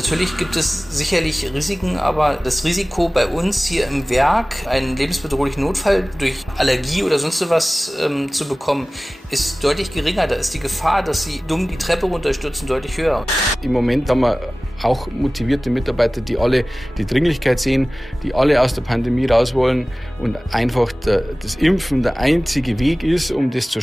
Natürlich gibt es sicherlich Risiken, aber das Risiko bei uns hier im Werk, einen lebensbedrohlichen Notfall durch Allergie oder sonst was ähm, zu bekommen, ist deutlich geringer. Da ist die Gefahr, dass sie dumm die Treppe runterstürzen, deutlich höher. Im Moment haben wir auch motivierte Mitarbeiter, die alle die Dringlichkeit sehen, die alle aus der Pandemie raus wollen und einfach der, das Impfen der einzige Weg ist, um das zu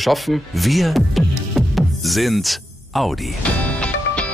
schaffen. Wir sind Audi.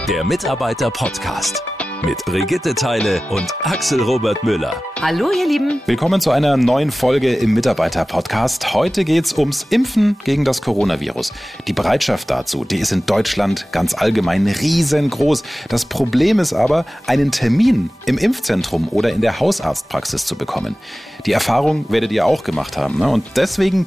Der Mitarbeiter-Podcast mit Brigitte Teile und Axel Robert Müller. Hallo, ihr Lieben. Willkommen zu einer neuen Folge im Mitarbeiter-Podcast. Heute geht es ums Impfen gegen das Coronavirus. Die Bereitschaft dazu, die ist in Deutschland ganz allgemein riesengroß. Das Problem ist aber, einen Termin im Impfzentrum oder in der Hausarztpraxis zu bekommen. Die Erfahrung werdet ihr auch gemacht haben. Ne? Und deswegen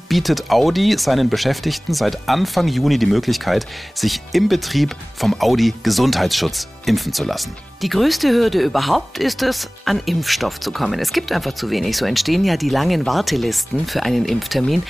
bietet Audi seinen Beschäftigten seit Anfang Juni die Möglichkeit, sich im Betrieb vom Audi Gesundheitsschutz impfen zu lassen. Die größte Hürde überhaupt ist es, an Impfstoff zu kommen. Es gibt einfach zu wenig. So entstehen ja die langen Wartelisten für einen Impftermin.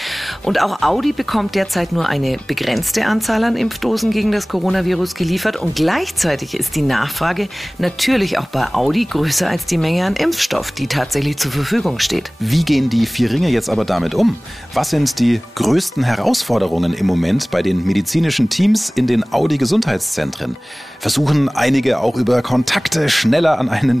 Und auch Audi bekommt derzeit nur eine begrenzte Anzahl an Impfdosen gegen das Coronavirus geliefert. Und gleichzeitig ist die Nachfrage natürlich auch bei Audi größer als die Menge an Impfstoff, die tatsächlich zur Verfügung steht. Wie gehen die vier Ringe jetzt aber damit um? Was sind die größten Herausforderungen im Moment bei den medizinischen Teams in den Audi Gesundheitszentren? Versuchen einige auch über Kontakte schneller an einen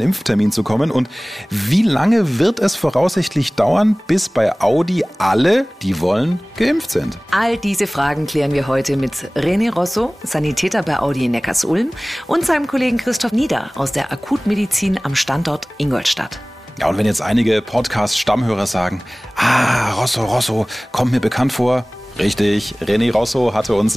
Impftermin zu kommen? Und wie lange wird es voraussichtlich dauern, bis bei Audi alle, die wollen, geimpft sind? All diese Fragen klären wir heute mit René Rosso, Sanitäter bei Audi in Neckarsulm und seinem Kollegen Christoph Nieder aus der Akutmedizin am Standort Ingolstadt. Ja, und wenn jetzt einige Podcast-Stammhörer sagen, ah, Rosso, Rosso, kommt mir bekannt vor. Richtig, René Rosso hatte uns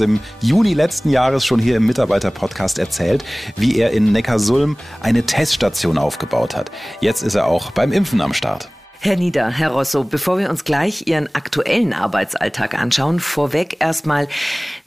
im Juni letzten Jahres schon hier im Mitarbeiter-Podcast erzählt, wie er in Neckarsulm eine Teststation aufgebaut hat. Jetzt ist er auch beim Impfen am Start. Herr Nieder, Herr Rosso, bevor wir uns gleich Ihren aktuellen Arbeitsalltag anschauen, vorweg erstmal,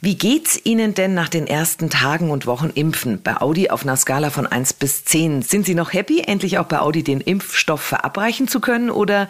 wie geht's Ihnen denn nach den ersten Tagen und Wochen Impfen bei Audi auf einer Skala von 1 bis 10? Sind Sie noch happy, endlich auch bei Audi den Impfstoff verabreichen zu können oder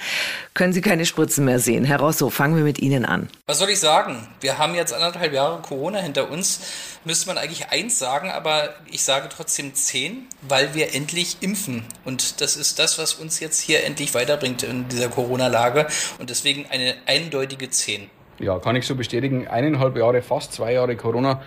können Sie keine Spritzen mehr sehen? Herr Rosso, fangen wir mit Ihnen an. Was soll ich sagen? Wir haben jetzt anderthalb Jahre Corona hinter uns. Müsste man eigentlich eins sagen, aber ich sage trotzdem zehn, weil wir endlich impfen. Und das ist das, was uns jetzt hier endlich weiterbringt in dieser Corona-Lage. Und deswegen eine eindeutige zehn. Ja, kann ich so bestätigen. Eineinhalb Jahre, fast zwei Jahre Corona.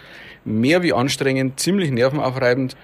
Mehr wie anstrengend, ziemlich nervenaufreibend.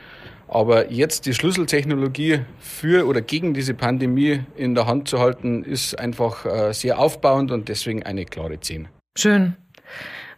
Aber jetzt die Schlüsseltechnologie für oder gegen diese Pandemie in der Hand zu halten, ist einfach äh, sehr aufbauend und deswegen eine klare 10. Schön.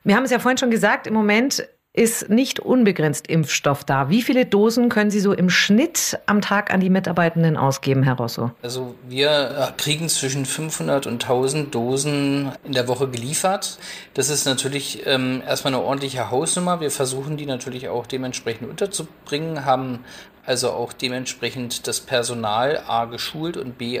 Wir haben es ja vorhin schon gesagt, im Moment ist nicht unbegrenzt Impfstoff da. Wie viele Dosen können Sie so im Schnitt am Tag an die Mitarbeitenden ausgeben, Herr Rosso? Also wir äh, kriegen zwischen 500 und 1000 Dosen in der Woche geliefert. Das ist natürlich ähm, erstmal eine ordentliche Hausnummer. Wir versuchen die natürlich auch dementsprechend unterzubringen, haben also auch dementsprechend das Personal A geschult und B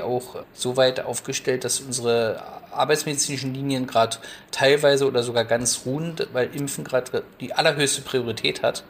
auch so weit aufgestellt, dass unsere arbeitsmedizinischen Linien gerade teilweise oder sogar ganz ruhen, weil Impfen gerade die allerhöchste Priorität hat.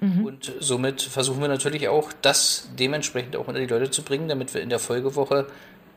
Mhm. Und somit versuchen wir natürlich auch, das dementsprechend auch unter die Leute zu bringen, damit wir in der Folgewoche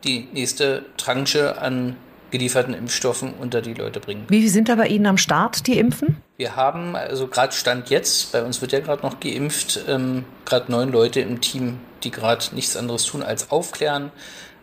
die nächste Tranche an gelieferten Impfstoffen unter die Leute bringen. Wie sind da bei Ihnen am Start, die impfen? Wir haben, also gerade Stand jetzt, bei uns wird ja gerade noch geimpft, ähm, gerade neun Leute im Team, die gerade nichts anderes tun als aufklären,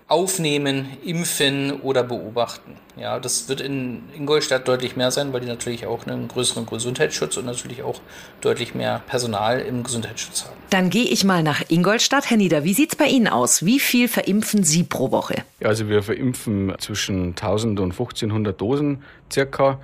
aufnehmen, impfen oder beobachten. Ja, das wird in Ingolstadt deutlich mehr sein, weil die natürlich auch einen größeren Gesundheitsschutz und natürlich auch deutlich mehr Personal im Gesundheitsschutz haben. Dann gehe ich mal nach Ingolstadt. Herr Nieder, wie sieht es bei Ihnen aus? Wie viel verimpfen Sie pro Woche? Ja, also wir verimpfen zwischen 1000 und 1500 Dosen circa,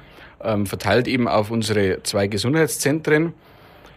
ähm, verteilt eben auf unsere zwei Gesundheitszentren.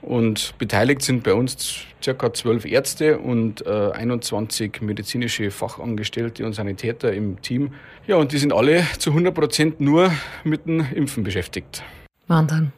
Und beteiligt sind bei uns ca. zwölf Ärzte und äh, 21 medizinische Fachangestellte und Sanitäter im Team. Ja, und die sind alle zu 100 Prozent nur mit dem Impfen beschäftigt. Wahnsinn.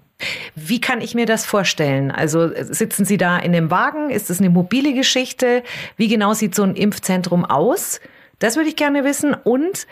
Wie kann ich mir das vorstellen? Also sitzen Sie da in einem Wagen? Ist es eine mobile Geschichte? Wie genau sieht so ein Impfzentrum aus? Das würde ich gerne wissen. Und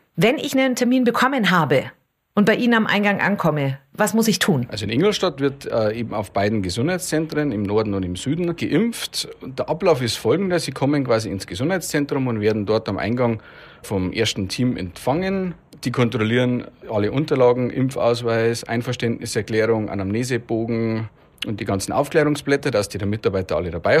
wenn ich einen Termin bekommen habe, und bei Ihnen am Eingang ankomme, was muss ich tun? Also in Ingolstadt wird äh, eben auf beiden Gesundheitszentren im Norden und im Süden geimpft. Der Ablauf ist folgender. Sie kommen quasi ins Gesundheitszentrum und werden dort am Eingang vom ersten Team empfangen. Die kontrollieren alle Unterlagen, Impfausweis, Einverständniserklärung, Anamnesebogen und die ganzen Aufklärungsblätter, dass die der Mitarbeiter alle dabei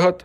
hat.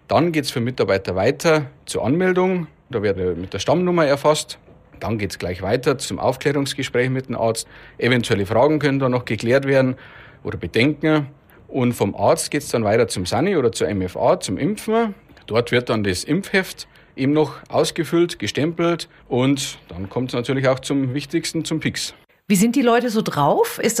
Dann geht es für Mitarbeiter weiter zur Anmeldung. Da wird mit der Stammnummer erfasst. Dann geht es gleich weiter zum Aufklärungsgespräch mit dem Arzt. Eventuelle Fragen können da noch geklärt werden oder Bedenken. Und vom Arzt geht es dann weiter zum Sani oder zur MFA, zum Impfen. Dort wird dann das Impfheft eben noch ausgefüllt, gestempelt und dann kommt es natürlich auch zum Wichtigsten, zum Pix. Wie sind die Leute so drauf? Ist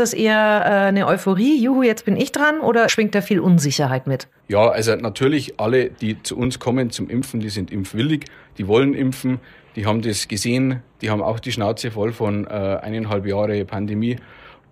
das eher äh, eine Euphorie, juhu, jetzt bin ich dran, oder schwingt da viel Unsicherheit mit? Ja, also natürlich alle, die zu uns kommen zum Impfen, die sind impfwillig, die wollen impfen, die haben das gesehen, die haben auch die Schnauze voll von äh, eineinhalb Jahre Pandemie.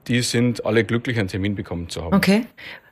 Die sind alle glücklich, einen Termin bekommen zu haben. Okay.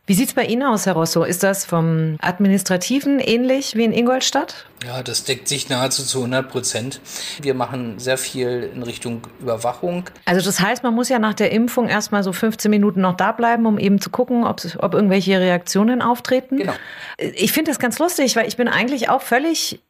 Wie sieht es bei Ihnen aus, Herr Rosso? Ist das vom Administrativen ähnlich wie in Ingolstadt? Ja, das deckt sich nahezu zu 100 Prozent. Wir machen sehr viel in Richtung Überwachung. Also das heißt, man muss ja nach der Impfung erstmal so 15 Minuten noch da bleiben, um eben zu gucken, ob, ob irgendwelche Reaktionen auftreten. Genau. Ich finde das ganz lustig, weil ich bin eigentlich auch völlig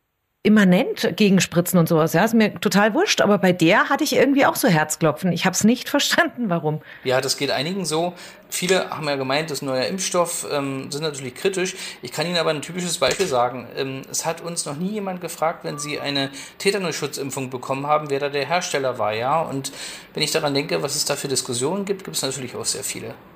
immanent gegen Spritzen und sowas. Ja, ist mir total wurscht. Aber bei der hatte ich irgendwie auch so Herzklopfen. Ich habe es nicht verstanden, warum. Ja, das geht einigen so. Viele haben ja gemeint, das neue Impfstoff ähm, sind natürlich kritisch. Ich kann Ihnen aber ein typisches Beispiel sagen. Ähm, es hat uns noch nie jemand gefragt, wenn Sie eine Tetanusschutzimpfung bekommen haben, wer da der Hersteller war. Ja, und wenn ich daran denke, was es da für Diskussionen gibt, gibt es natürlich auch sehr viele.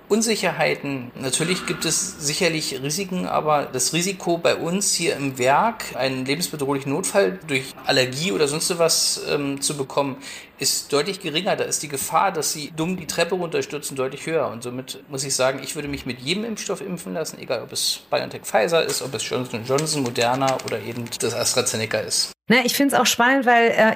Unsicherheiten. Natürlich gibt es sicherlich Risiken, aber das Risiko bei uns hier im Werk, einen lebensbedrohlichen Notfall durch Allergie oder sonst was ähm, zu bekommen, ist deutlich geringer. Da ist die Gefahr, dass sie dumm die Treppe runterstürzen, deutlich höher. Und somit muss ich sagen, ich würde mich mit jedem Impfstoff impfen lassen, egal ob es BioNTech Pfizer ist, ob es Johnson Johnson, Moderna oder eben das AstraZeneca ist. Ne, ich finde es auch spannend, weil äh,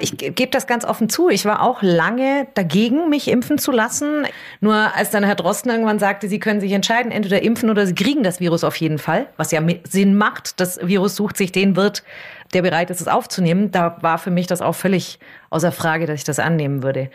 ich gebe das ganz offen zu. Ich war auch lange dagegen, mich impfen zu lassen. Nur als dann Herr Drosten irgendwann sagte, Sie können sich entscheiden, entweder impfen oder Sie kriegen das Virus auf jeden Fall, was ja Sinn macht. Das Virus sucht sich den Wirt, der bereit ist, es aufzunehmen. Da war für mich das auch völlig außer Frage, dass ich das annehmen würde.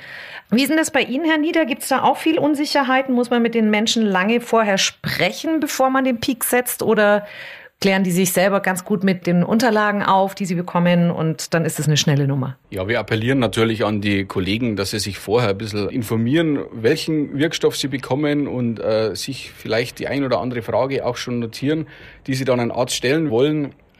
Wie ist denn das bei Ihnen, Herr Nieder? Gibt es da auch viel Unsicherheiten? Muss man mit den Menschen lange vorher sprechen, bevor man den Peak setzt? Oder klären die sich selber ganz gut mit den Unterlagen auf, die sie bekommen und dann ist es eine schnelle Nummer. Ja, wir appellieren natürlich an die Kollegen, dass sie sich vorher ein bisschen informieren, welchen Wirkstoff sie bekommen und äh, sich vielleicht die ein oder andere Frage auch schon notieren, die sie dann an Arzt stellen wollen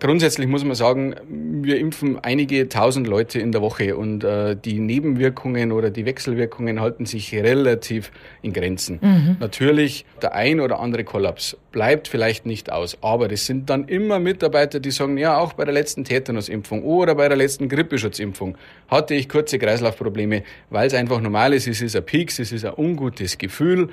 grundsätzlich muss man sagen, wir impfen einige tausend Leute in der Woche und äh, die Nebenwirkungen oder die Wechselwirkungen halten sich relativ in Grenzen. Mhm. Natürlich, der ein oder andere Kollaps bleibt vielleicht nicht aus, aber das sind dann immer Mitarbeiter, die sagen, ja, auch bei der letzten Tetanusimpfung oder bei der letzten Grippeschutzimpfung hatte ich kurze Kreislaufprobleme, weil es einfach normal ist, es ist ein Peaks, es ist ein ungutes Gefühl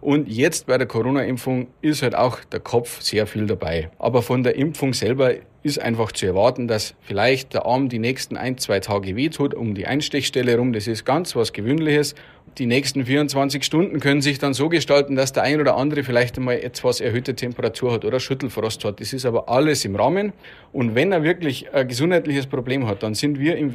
und jetzt bei der Corona-Impfung ist halt auch der Kopf sehr viel dabei. Aber von der Impfung selber ist einfach zu erwarten, dass vielleicht der Arm die nächsten ein, zwei Tage wehtut, um die Einstechstelle rum. Das ist ganz was Gewöhnliches. Die nächsten 24 Stunden können sich dann so gestalten, dass der ein oder andere vielleicht einmal etwas erhöhte Temperatur hat oder Schüttelfrost hat. Das ist aber alles im Rahmen. Und wenn er wirklich ein gesundheitliches Problem hat, dann sind wir im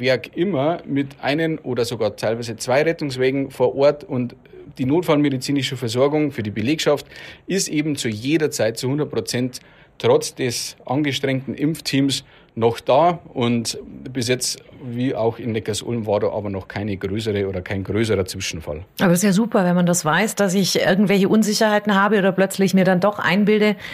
Werk immer mit einem oder sogar teilweise zwei Rettungswegen vor Ort und die notfallmedizinische Versorgung für die Belegschaft ist eben zu jeder Zeit zu 100 Prozent trotz des angestrengten Impfteams noch da und bis jetzt, wie auch in Neckarsulm, war da aber noch keine größere oder kein größerer Zwischenfall. Aber es ist ja super, wenn man das weiß, dass ich irgendwelche Unsicherheiten habe oder plötzlich mir dann doch einbilde,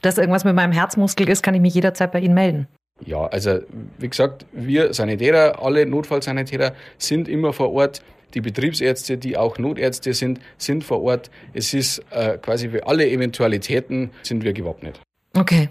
dass irgendwas mit meinem Herzmuskel ist, kann ich mich jederzeit bei Ihnen melden. Ja, also wie gesagt, wir Sanitäter, alle Notfallsanitäter sind immer vor Ort. Die Betriebsärzte, die auch Notärzte sind, sind vor Ort. Es ist äh, quasi für alle Eventualitäten sind wir gewappnet. Okay.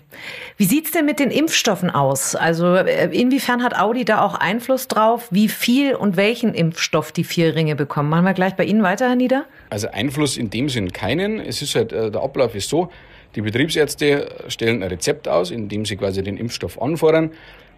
Wie sieht's denn mit den Impfstoffen aus? Also äh, inwiefern hat Audi da auch Einfluss drauf, wie viel und welchen Impfstoff die vier Ringe bekommen? Machen wir gleich bei Ihnen weiter, Herr Nieder? Also Einfluss in dem Sinn keinen. Es ist halt, äh, der Ablauf ist so, die Betriebsärzte stellen ein Rezept aus, in dem sie quasi den Impfstoff anfordern.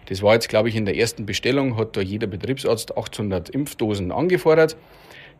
Das war jetzt, glaube ich, in der ersten Bestellung, hat da jeder Betriebsarzt 800 Impfdosen angefordert.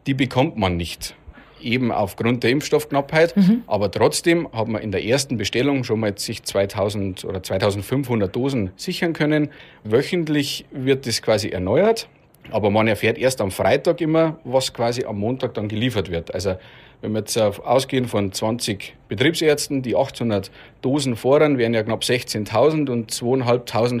Die bekommt man nicht eben aufgrund der Impfstoffknappheit. Mhm. Aber trotzdem hat man in der ersten Bestellung schon mal sich 2000 oder 2500 Dosen sichern können. Wöchentlich wird das quasi erneuert. Aber man erfährt erst am Freitag immer, was quasi am Montag dann geliefert wird. Also wenn wir jetzt ausgehen von 20 Betriebsärzten, die 800 Dosen fordern, wären ja knapp 16.000 und 2.500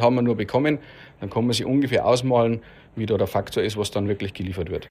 haben wir nur bekommen, dann kann man sich ungefähr ausmalen, wie da der Faktor ist, was dann wirklich geliefert wird.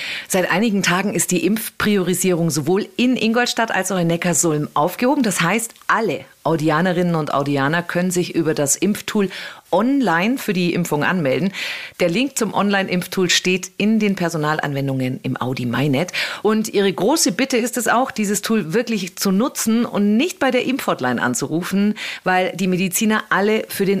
Seit einigen Tagen ist die Impfpriorisierung sowohl in Ingolstadt als auch in Neckarsulm aufgehoben. Das heißt, alle Audianerinnen und Audianer können sich über das Impftool online für die Impfung anmelden. Der Link zum Online-Impftool steht in den Personalanwendungen im Audi MyNet. Und Ihre große Bitte ist es auch, dieses Tool wirklich zu nutzen und nicht bei der Impfhotline anzurufen, weil die Mediziner alle für den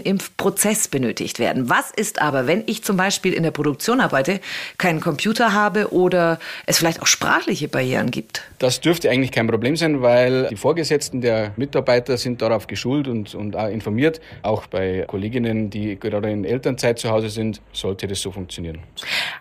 Impfprozess benötigt werden. Was ist aber, wenn ich zum Beispiel in der Produktion arbeite, keinen Computer habe oder es vielleicht auch sprachliche Barrieren gibt? Das dürfte eigentlich kein Problem sein, weil die Vorgesetzten der Mitarbeiter sind darauf geschult und, und auch informiert. Auch bei Kolleginnen, die gerade in Elternzeit zu Hause sind, sollte das so funktionieren.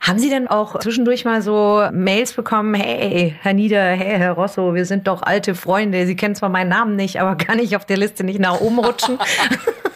Haben Sie denn auch zwischendurch mal so Mails bekommen, hey, Herr Nieder, hey, Herr Rosso, wir sind doch alte Freunde. Sie kennen zwar meinen Namen nicht, aber kann ich auf der Liste nicht nach oben rutschen?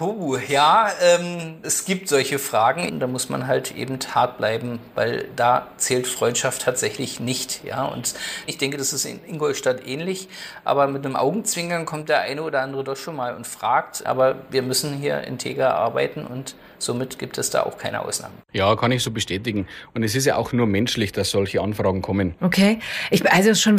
Huh, ja, ähm, es gibt solche Fragen. Da muss man halt eben hart bleiben, weil da zählt Freundschaft tatsächlich nicht. Ja, und ich denke, das ist in Ingolstadt ähnlich. Aber mit einem Augenzwinkern kommt der eine oder andere doch schon mal und fragt. Aber wir müssen hier integer arbeiten und somit gibt es da auch keine Ausnahmen. Ja, kann ich so bestätigen. Und es ist ja auch nur menschlich, dass solche Anfragen kommen. Okay. Ich, also ist schon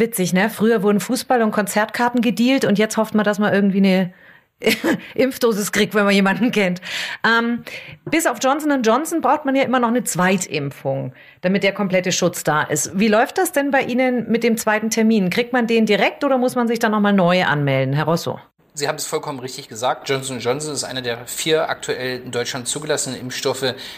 witzig, ne? Früher wurden Fußball- und Konzertkarten gedealt und jetzt hofft man, dass man irgendwie eine Impfdosis kriegt, wenn man jemanden kennt. Ähm, bis auf Johnson Johnson braucht man ja immer noch eine Zweitimpfung, damit der komplette Schutz da ist. Wie läuft das denn bei Ihnen mit dem zweiten Termin? Kriegt man den direkt oder muss man sich dann nochmal neu anmelden, Herr Rosso? Sie haben es vollkommen richtig gesagt. Johnson Johnson ist einer der vier aktuell in Deutschland zugelassenen Impfstoffe,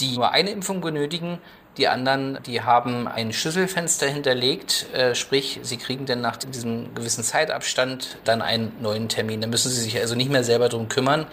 die nur eine Impfung benötigen. Die anderen, die haben ein Schlüsselfenster hinterlegt, äh, sprich, sie kriegen dann nach diesem gewissen Zeitabstand dann einen neuen Termin. Da müssen sie sich also nicht mehr selber drum kümmern,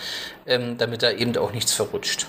ähm, damit da eben auch nichts verrutscht.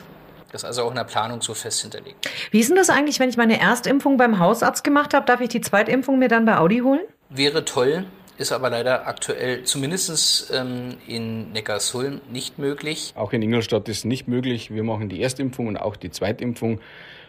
Das ist also auch in der Planung so fest hinterlegt. Wie ist denn das eigentlich, wenn ich meine Erstimpfung beim Hausarzt gemacht habe? Darf ich die Zweitimpfung mir dann bei Audi holen? Wäre toll, ist aber leider aktuell zumindest ähm, in Neckarsulm nicht möglich. Auch in Ingolstadt ist nicht möglich. Wir machen die Erstimpfung und auch die Zweitimpfung.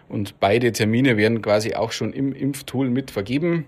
Und beide Termine werden quasi auch schon im Impftool mit vergeben.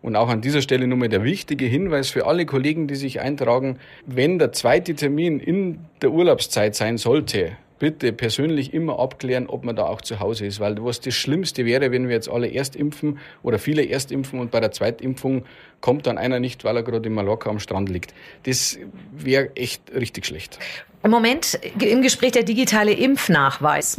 Und auch an dieser Stelle nochmal der wichtige Hinweis für alle Kollegen, die sich eintragen, wenn der zweite Termin in der Urlaubszeit sein sollte, bitte persönlich immer abklären, ob man da auch zu Hause ist. Weil was das Schlimmste wäre, wenn wir jetzt alle erst impfen oder viele erst impfen und bei der Zweitimpfung kommt dann einer nicht, weil er gerade in Mallorca am Strand liegt. Das wäre echt richtig schlecht. Im Moment im Gespräch der digitale Impfnachweis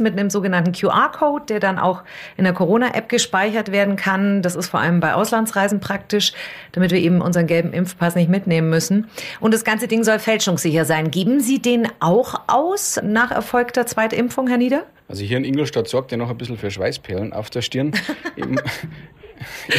mit einem sogenannten QR-Code, der dann auch in der Corona-App gespeichert werden kann. Das ist vor allem bei Auslandsreisen praktisch, damit wir eben unseren gelben Impfpass nicht mitnehmen müssen. Und das ganze Ding soll fälschungssicher sein. Geben Sie den auch aus nach erfolgter Zweitimpfung, Herr Nieder? Also hier in Ingolstadt sorgt er noch ein bisschen für Schweißperlen auf der Stirn. Im,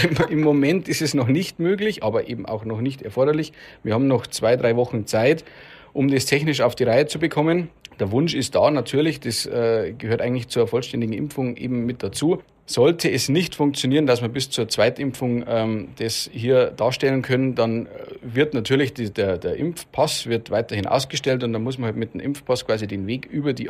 im, Im, Moment ist es noch nicht möglich, aber eben auch noch nicht erforderlich. Wir haben noch zwei, drei Wochen Zeit um das technisch auf die Reihe zu bekommen. Der Wunsch ist da natürlich, das äh, gehört eigentlich zur vollständigen Impfung eben mit dazu. Sollte es nicht funktionieren, dass wir bis zur Zweitimpfung ähm, das hier darstellen können, dann äh, wird natürlich die, der, der Impfpass wird weiterhin ausgestellt und dann muss man halt mit dem Impfpass quasi den Weg über die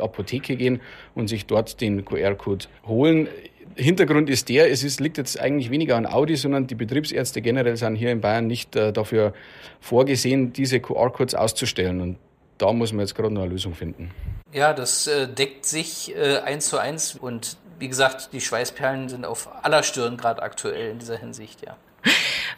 Apotheke gehen und sich dort den QR-Code holen. Hintergrund ist der, es ist, liegt jetzt eigentlich weniger an Audi, sondern die Betriebsärzte generell sind hier in Bayern nicht äh, dafür vorgesehen, diese QR-Codes auszustellen. Und da muss man jetzt gerade noch eine Lösung finden. Ja, das äh, deckt sich äh, eins zu eins. Und wie gesagt, die Schweißperlen sind auf aller Stirn gerade aktuell in dieser Hinsicht, ja.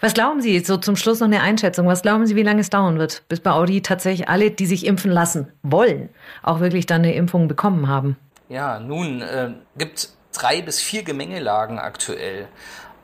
Was glauben Sie, so zum Schluss noch eine Einschätzung, was glauben Sie, wie lange es dauern wird, bis bei Audi tatsächlich alle, die sich impfen lassen wollen, auch wirklich dann eine Impfung bekommen haben? Ja, nun äh, gibt drei bis vier Gemengelagen aktuell.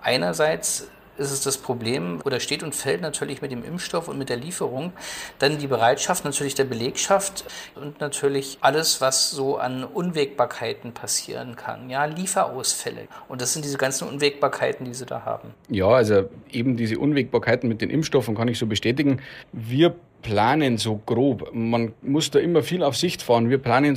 Einerseits ist es das Problem oder steht und fällt natürlich mit dem Impfstoff und mit der Lieferung. Dann die Bereitschaft natürlich der Belegschaft und natürlich alles, was so an Unwägbarkeiten passieren kann. Ja, Lieferausfälle. Und das sind diese ganzen Unwägbarkeiten, die sie da haben. Ja, also eben diese Unwägbarkeiten mit den Impfstoffen kann ich so bestätigen. Wir planen so grob, man muss da immer viel auf Sicht fahren, wir planen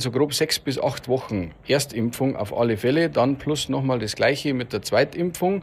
so grob sechs bis acht Wochen Erstimpfung auf alle Fälle, dann plus nochmal das gleiche mit der Zweitimpfung.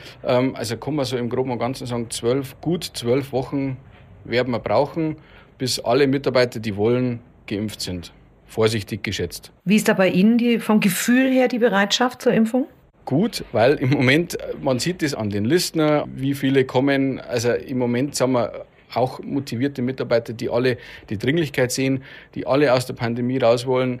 Ähm, also kann man so im Groben und Ganzen sagen, zwölf, gut zwölf Wochen werden wir brauchen, bis alle Mitarbeiter, die wollen, geimpft sind. Vorsichtig geschätzt. Wie ist da bei Ihnen die, vom Gefühl her die Bereitschaft zur Impfung? gut, weil im Moment, man sieht es an den Listen, wie viele kommen. Also im Moment sind wir auch motivierte Mitarbeiter, die alle die Dringlichkeit sehen, die alle aus der Pandemie raus wollen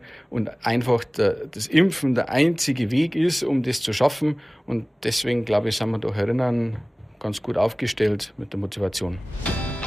und einfach der, das Impfen der einzige Weg ist, um das zu schaffen. Und deswegen, glaube ich, sind wir da herinnen ganz gut aufgestellt mit der Motivation.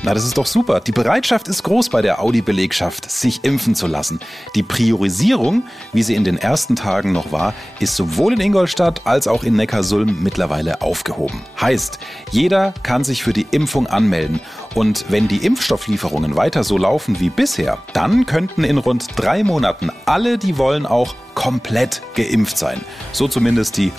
Na, das ist doch super. Die Bereitschaft ist groß bei der Audi-Belegschaft, sich impfen zu lassen. Die Priorisierung, wie sie in den ersten Tagen noch war, ist sowohl in Ingolstadt als auch in Neckarsulm mittlerweile aufgehoben. Heißt, jeder kann sich für die Impfung anmelden. Und wenn die Impfstofflieferungen weiter so laufen wie bisher, dann könnten in rund drei Monaten alle, die wollen, auch komplett geimpft sein. So zumindest die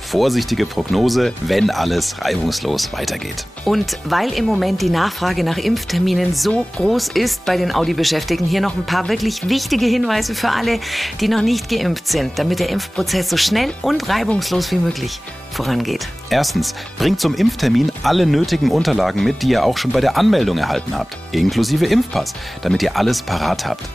vorsichtige Prognose, wenn alles reibungslos weitergeht. Und weil im Moment die Nachfrage nach Impfterminen so groß ist bei den Audi-Beschäftigten, hier noch ein paar wirklich wichtige Hinweise für alle, die noch nicht geimpft sind, damit der Impfprozess so schnell und reibungslos wie möglich vorangeht. Erstens, bringt zum Impftermin alle nötigen Unterlagen mit, die ihr auch schon bei der Anmeldung erhalten habt, inklusive Impfpass, damit ihr alles parat habt.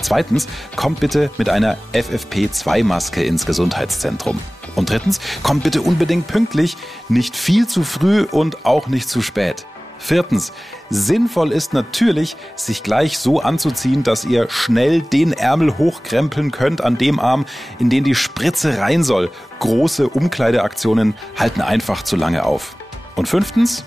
Zweitens, kommt bitte mit einer FFP2-Maske ins Gesundheitszentrum. Und drittens, kommt bitte unbedingt pünktlich, nicht viel zu früh und auch nicht zu spät. Viertens, sinnvoll ist natürlich, sich gleich so anzuziehen, dass ihr schnell den Ärmel hochkrempeln könnt an dem Arm, in den die Spritze rein soll. Große Umkleideaktionen halten einfach zu lange auf. Und fünftens,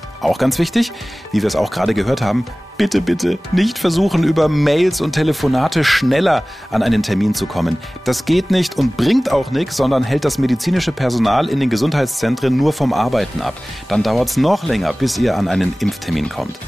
auch ganz wichtig, wie wir es auch gerade gehört haben, bitte, bitte nicht versuchen, über Mails und Telefonate schneller an einen Termin zu kommen. Das geht nicht und bringt auch nichts, sondern hält das medizinische Personal in den Gesundheitszentren nur vom Arbeiten ab. Dann dauert es noch länger, bis ihr an einen Impftermin kommt.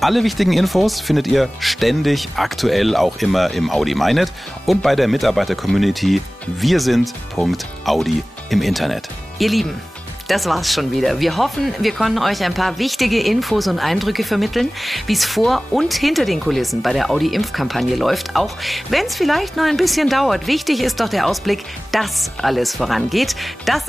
Alle wichtigen Infos findet ihr ständig, aktuell auch immer im Audi MyNet und bei der Mitarbeiter-Community wir sind.audi im Internet. Ihr Lieben, das war's schon wieder. Wir hoffen, wir konnten euch ein paar wichtige Infos und Eindrücke vermitteln, wie es vor und hinter den Kulissen bei der Audi-Impfkampagne läuft, auch wenn es vielleicht noch ein bisschen dauert. Wichtig ist doch der Ausblick, dass alles vorangeht, dass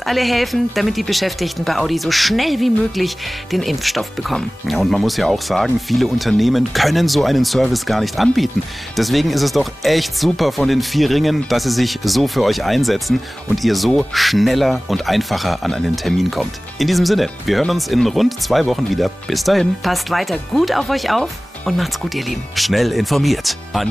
alle helfen, damit die Beschäftigten bei Audi so schnell wie möglich den Impfstoff bekommen. Ja, und man muss ja auch sagen, viele Unternehmen können so einen Service gar nicht anbieten. Deswegen ist es doch echt super von den vier Ringen, dass sie sich so für euch einsetzen und ihr so schneller und einfacher an einen Termin kommt. In diesem Sinne, wir hören uns in rund zwei Wochen wieder. Bis dahin. Passt weiter gut auf euch auf und macht's gut, ihr Lieben. Schnell informiert, an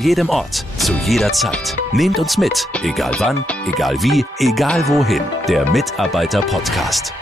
jedem Ort, zu jeder Zeit. Nehmt uns mit, egal wann, egal wie, egal wohin. Der Mitarbeiter-Podcast.